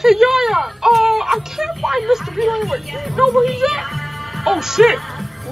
Hey, Yaya, uh, I can't find Mr. Beetle. You know where he's at? Oh, shit.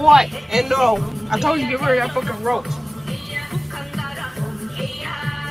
What? And no, I told you get rid of that fucking roach.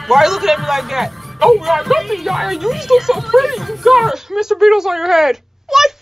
Why are you looking at me like that? Oh, God, nothing, Yaya. You just look so pretty. You got Mr. Beetle's on your head. What?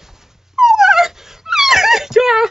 Oh, my God.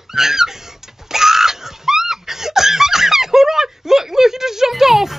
Hold on. Look, look, he just jumped off.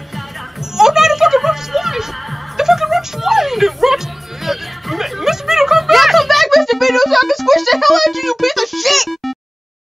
Oh, no, the fucking roach is. The fucking roach is flying. Roach...